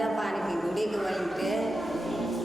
వృద్ధాపానికి గుడికి పోయింటే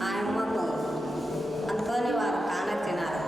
ఆయమ్మకు అందుకొని వారు కానొచ్చినారు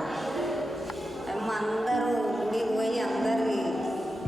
అమ్మ అందరూ గుడికి పోయి అందరికీ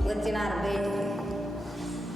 వచ్చినారు బయటికి.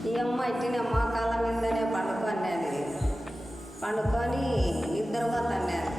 ఈ అమ్మ ఇచ్చిన అమ్మ కాలం మీదనే పండుకొనేది. పండుకొని నిద్రపోతుండేది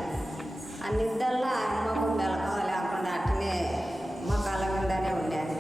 ఆ నిద్రలో ఆ అమ్మకు మెలకవ లేకుండా మా కాలం మీదనే ఉండేది.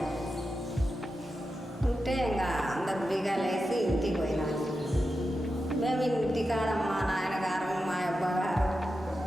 ఉంటే ఇంకా అందరు బిగా ఇంటికాడ మా నాయనగారు మా అబ్బగారు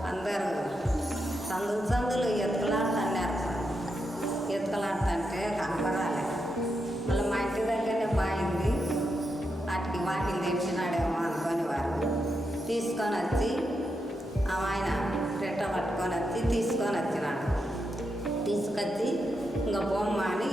అందరూ సందులు సందులు ఎత్తుకులాడుతున్నారు ఎత్తుకులాడుతుంటే కనపడాలి. మళ్ళీ మా ఇంటి దగ్గరనే బాయింది వాటికి వాటిని తెచ్చినాడేమో అనుకొని వారు తీసుకొని వచ్చి ఆ ఆయన రెట్ట పట్టుకొని వచ్చి తీసుకొని వచ్చినాడు. తీసుకొచ్చి ఇంకా బొమ్మ అని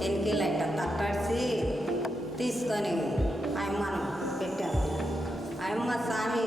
వెనకెళ్ళ ఇట్ట తీసుకొని అమ్మను అమ్మ స్వామి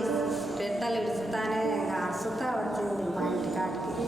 రెట్టలు ఇడుస్తానే ఇంకా అరుసుతా వచ్చింది మా ఇంటి కాటికి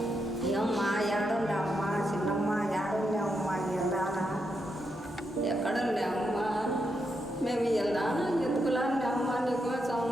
ఏమ్మా ఏడుండే అమ్మ చిన్నమ్మ ఏడుండే అమ్మ ఎల్లానా? ఎక్కడుండే అమ్మ? మేము వెళ్ళాను ఎత్తుకులాండి అమ్మ నీకోసం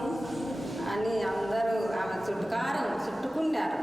అని అందరూ ఆమె చుట్టుకారం చుట్టుకున్నారు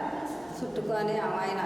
చుట్టుకొని అమ్మాయిన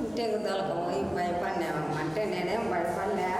ఇంటికి దొలకపోయి భయపడినామమ్మ. అంటే నేనేం భయపడలే.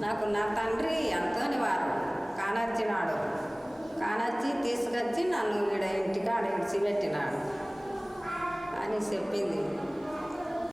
నాకు నా తండ్రి ఎంతోని వారు కానొచ్చినాడు తీసుకొచ్చి నన్ను ఈడ ఇంటికాడ ఇడిచిపెట్టినాడు. అని చెప్పింది.